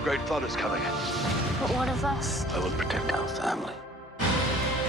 A great flood is coming. But what of us? I will protect our family.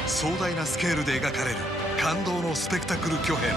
壮大なスケールで描かれる感動のスペクタクル巨編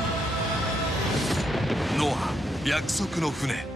ノア約束の船